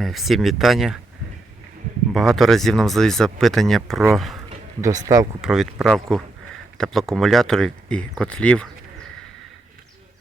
Е, Всім вітання. Багато разів нам задають запитання про доставку, про відправку теплоакумуляторів і котлів.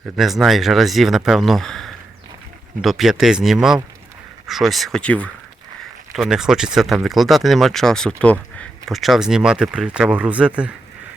Не знаю, вже разів, напевно, до п'яти знімав. Щось хотів, то не хочеться там викладати, нема часу, то почав знімати, треба грузити.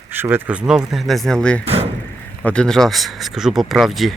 Швидко знов не, не зняли. Один раз, скажу по правді,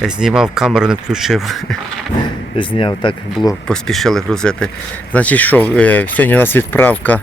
знімав камеру, не включив. Зняв, так було, поспішили грузити. Значить, що, е, сьогодні у нас відправка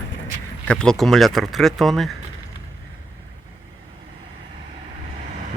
теплоакумулятор 3 тони.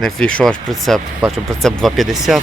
Не ввійшов аж прицеп, бачимо прицеп 2,50.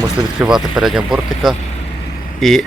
Мусили відкривати переднього бортика. І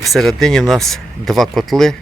всередині у нас два котли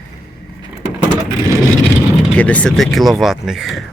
50 кВт.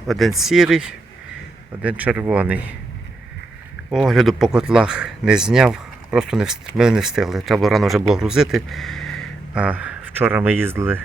Один сірий, один червоний. Огляду по котлах не зняв, просто не ми не встигли. Треба рано вже було грузити. А вчора ми їздили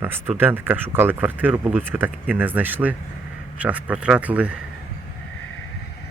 на студентка, шукали квартиру в Луцьку, так і не знайшли. Час протратили.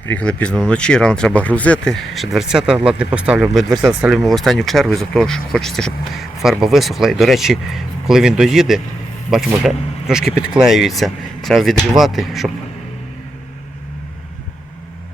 Приїхали пізно вночі, рано треба грузити. Ще дверцята лад не поставлю. Ми дверцята ставимо в останню чергу, за того, що хочеться, щоб фарба висохла. І, до речі, коли він доїде, бачимо, вже трошки підклеюється. Треба відривати, щоб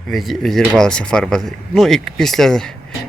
відірвалася фарба. Ну і після,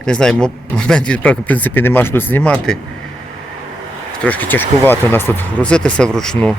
не знаю, момент відправки, в принципі, нема що знімати. Трошки тяжкувато у нас тут грузитися вручну.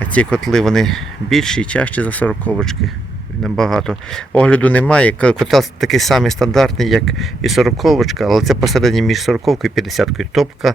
А ці котли вони більші і тяжчі за 40 ковочки. Набагато. Огляду немає. Котел такий самий стандартний, як і 40 але це посередині між 40 і 50 Топка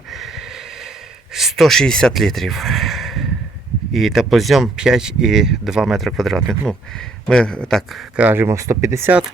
160 літрів. І теплозйом 5,2 метри квадратних. Ну, ми так кажемо 150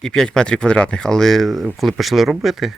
і 5 метрів квадратних. Але коли почали робити,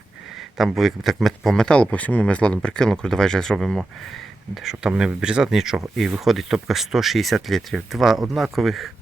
там був так по металу, по всьому ми з ладом прикинули, кажу, давай вже зробимо, щоб там не обрізати нічого. І виходить топка 160 літрів. Два однакових.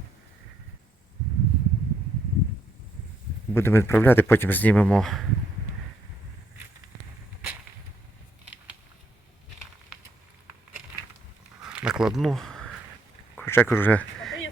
Будемо відправляти, потім знімемо. Накладну. Хоча вже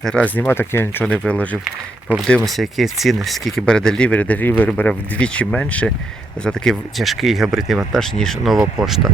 раз знімав, так я нічого не виложив. Подивимося, які ціни, скільки бере делівері. Делівері бере вдвічі менше за такий тяжкий габаритний вантаж, ніж нова пошта.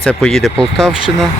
Це поїде Полтавщина.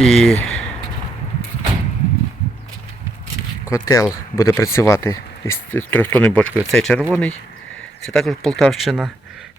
І котел буде працювати із трьохтонною бочкою. Цей червоний, це також Полтавщина.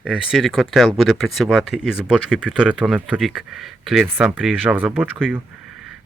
Е, Сірий котел буде працювати із бочкою півтори тони. Торік клієнт сам приїжджав за бочкою.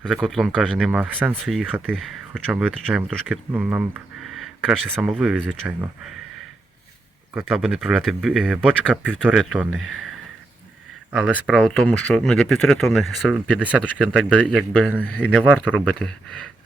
За котлом каже, нема сенсу їхати, хоча ми витрачаємо трошки, ну, нам краще самовивіз, звичайно. Котла буде відправляти е, бочка півтори тонни. Але справа в тому, що ну, для півтори тонни 50 очки так би, якби і не варто робити.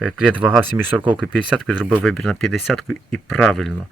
Е, Клієнт вагався між 40 і 50 зробив вибір на 50 і правильно.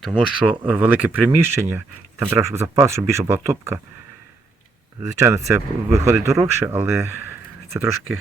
Тому що велике приміщення, там треба, щоб запас, щоб більше була топка. Звичайно, це виходить дорожче, але це трошки,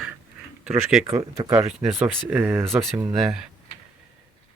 трошки як то кажуть, не зовсім, е, зовсім не,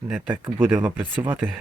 не так буде воно працювати,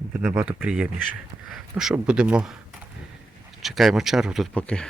буде набагато приємніше. Ну що, будемо. Чекаємо чергу тут, поки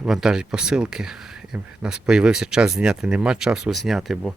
вантажать посилки. У нас з'явився час зняти, нема часу зняти, бо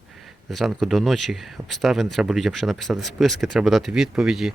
зранку до ночі обставини, треба людям ще написати списки, треба дати відповіді.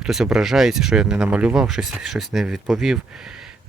Хтось ображається, що я не намалював, щось, щось не відповів.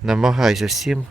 Намагаюся всім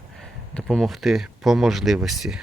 допомогти по можливості.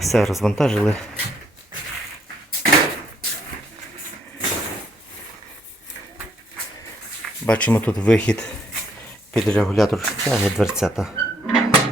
Все розвантажили. Бачимо тут вихід під регулятор тяги дверцята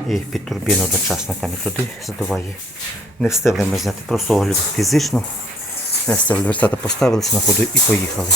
і під турбіну одночасно там і туди задуває. Не встигли ми зняти просто огляд фізично. Не встигли дверцята поставилися на ходу і поїхали.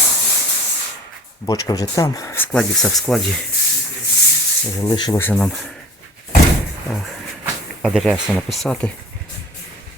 Бочка вже там, в складі все в складі. Залишилося нам е, адресу написати.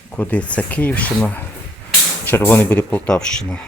Куди це Київщина, червоний буде Полтавщина.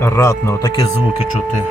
Ратно, такі звуки чути.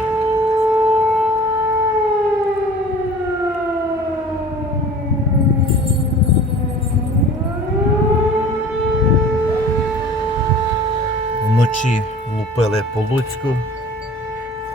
вночі влупили по Луцьку.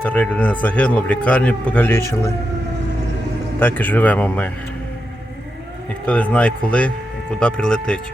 Три людини загинуло, в лікарні покалічили. Так і живемо ми. Ніхто не знає коли і куди прилетить.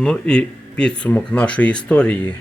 Ну і підсумок нашої історії.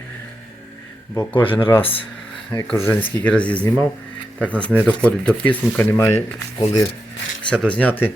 Бо кожен раз, як вже не скільки разів знімав, так нас не доходить до підсумка, немає коли все дозняти.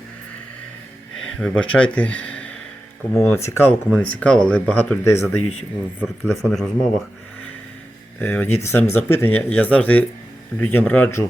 Вибачайте, кому воно цікаво, кому не цікаво, але багато людей задають в телефонних розмовах е, одні ті самі запитання. Я завжди людям раджу,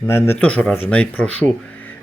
не то, що раджу, навіть прошу,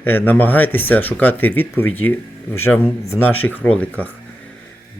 е, намагайтеся шукати відповіді вже в наших роликах.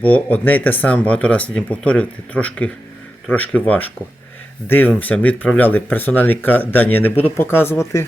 Бо одне й те саме багато разів людям повторювати трошки, трошки важко. Дивимося, ми відправляли персональні дані я не буду показувати.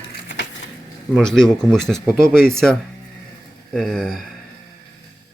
Можливо, комусь не сподобається. Е,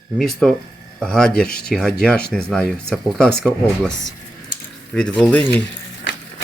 місто Гадяч чи Гадяч, не знаю. Це Полтавська область. Від Волині,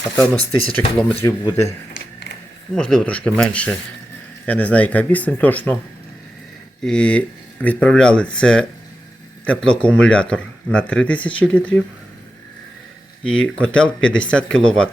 напевно, з тисячі кілометрів буде. Можливо, трошки менше. Я не знаю, яка відстань точно. І відправляли це теплоакумулятор на 3000 літрів і котел 50 кВт.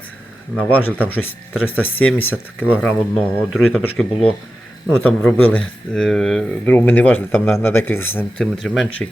Наважив там щось 370 кг одного, другий там трошки було. Ну там робили, е, другу ми не важили, там на, на декілька сантиметрів менший,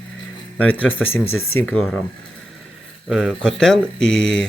навіть 377 кг. Е, котел і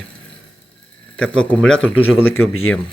теплоакумулятор дуже великий об'єм.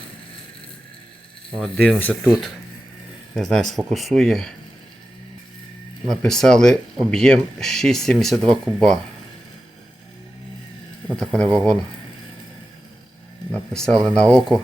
Дивимося тут, не знаю, сфокусує. Написали об'єм 6,72 куба. Отак вони вагон написали на око.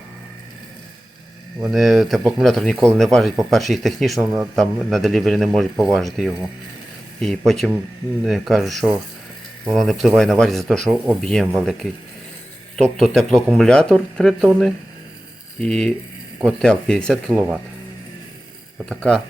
Вони теплоакумулятор ніколи не важать, по-перше, їх технічно там на делівері не можуть поважити його. І потім кажуть, що воно не впливає на вартість за те, що об'єм великий. Тобто теплоакумулятор 3 тонни і котел 50 кВт. Отака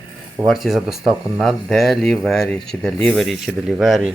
вартість за доставку на делівері, чи делівері, чи делівері.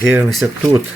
Дивимося тут.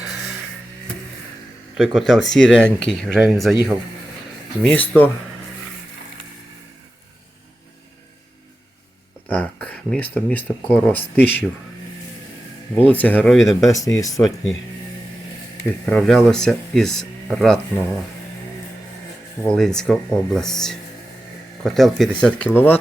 Той котел сіренький, вже він заїхав в місто. Так, місто, місто Коростишів. Вулиця Героїв Небесної Сотні. Відправлялося із Ратного, Волинська область. Котел 50 кВт.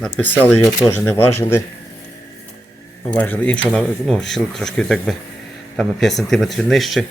Написали його теж не важили. Важили іншого, ну, трошки так би, там на 5 см нижче.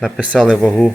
Написали вагу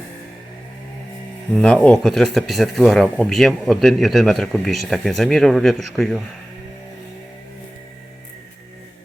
на око 350 кг, об'єм 1,1 метр кубічний. Так він заміряв рулеточкою.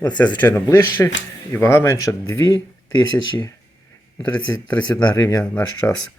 Ну, це, звичайно, ближче і вага менша 2000. Ну, 30, 31 гривня в наш час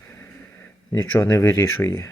нічого не вирішує.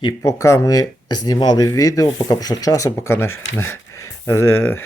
І поки ми знімали відео, поки пройшов час, поки не- не- е,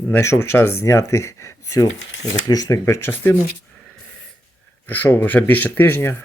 знайшов час зняти цю заключну частину, пройшов вже більше тижня.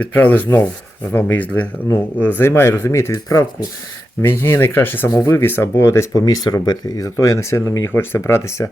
Відправили знов, знов ми їздили. Ну, займає, розумієте, відправку. Мені найкраще самовивіз або десь по місцю робити. І зато я не сильно мені хочеться братися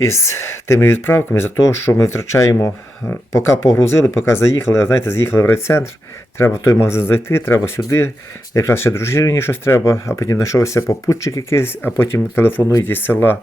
із тими відправками за те, що ми втрачаємо, е, поки погрузили, поки заїхали, а знаєте, з'їхали в райцентр, треба в той магазин зайти, треба сюди, якраз ще дружині щось треба, а потім знайшовся попутчик якийсь, а потім телефонують із села.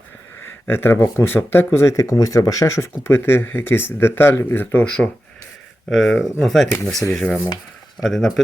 е, Треба в комусь аптеку зайти, комусь треба ще щось купити, якийсь деталь, із-за того, що е, ну, знаєте, як ми в селі живемо.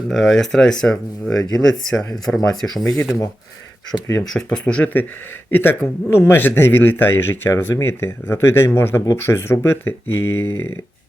Я стараюся ділитися інформацією, що ми їдемо, щоб людям щось послужити. І так, ну, майже день відлітає життя, розумієте? За той день можна було б щось зробити, і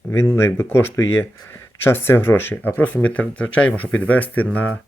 він ну, якби коштує час це гроші. А просто ми втрачаємо, щоб підвести на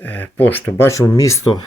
е, пошту. Бачимо місто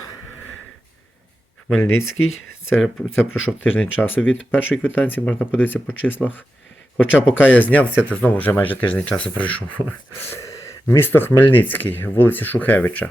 Хмельницький. Це, це пройшов тиждень часу від першої квитанції, можна подивитися по числах. Хоча поки я зняв це, то знову вже майже тиждень часу пройшов. Місто Хмельницький, вулиця Шухевича.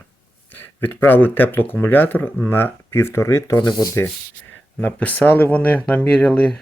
Відправили теплоакумулятор на півтори тони води. Написали вони, наміряли.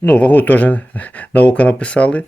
Ну, вагу теж на око написали.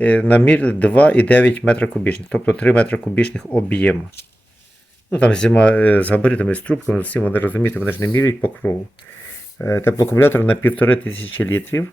Е, Наміряли 2,9 метра кубічних, тобто 3 метри кубічних об'єму. Ну там зима е, з габаритами, з трубками, всім вони розумієте, вони ж не міряють по кругу. Е, Теплоакумулятор на 1500 літрів.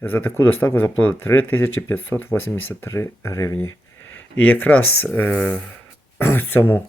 За таку доставку заплатили 3583 гривні. І якраз е, цьому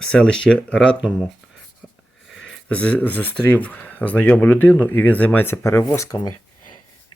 селищі Ратному зустрів знайому людину, і він займається перевозками.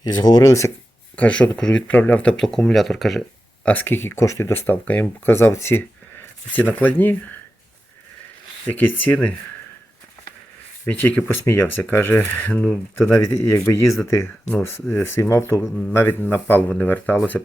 І зговорилися, каже, що кажу, відправляв теплоакумулятор. Каже, а скільки коштує доставка? Я йому показав ці, ці накладні, які ціни. Він тільки посміявся. Каже, ну, то навіть якби їздити ну, своїм авто, навіть на паливо не верталося б,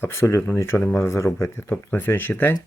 абсолютно нічого не можна заробити. Тобто на сьогоднішній день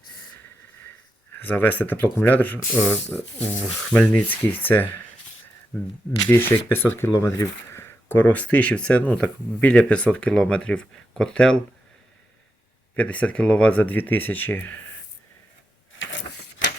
завести теплоакумулятор е, в Хмельницький це більше як 500 кілометрів. Коростишів це ну, так, біля 500 кілометрів. Котел 50 кВт за 2000.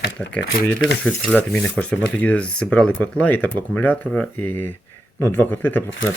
Отаке. Кажу, єдине, що відправляти мені не хочеться. Ми тоді зібрали котла і теплоакумулятора, і ну, два котли.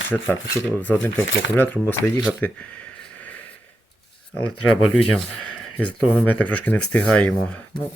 Це так. Тут за одним теплоакумулятором мусили їхати. Але треба людям. І за того ми так трошки не встигаємо. Ну,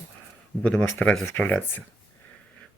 будемо старатися справлятися.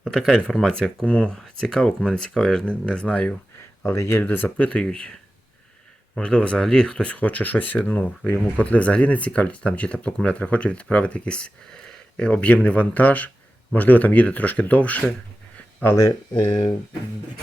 Отака інформація. Кому цікаво, кому не цікаво, я ж не, не знаю. Але є люди запитують. Можливо, взагалі хтось хоче щось, ну, йому котли взагалі не цікавлять, там чи теплоакумулятор, хоче відправити якийсь е, об'ємний вантаж. Можливо, там їде трошки довше, але е,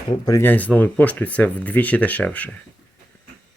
по порівнянні з новою поштою це вдвічі дешевше.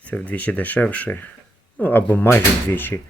Це вдвічі дешевше. Ну, або майже вдвічі.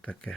Таке.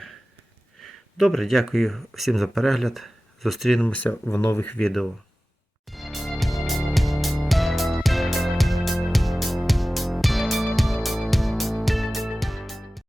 Добре, дякую всім за перегляд. Зустрінемося в нових відео.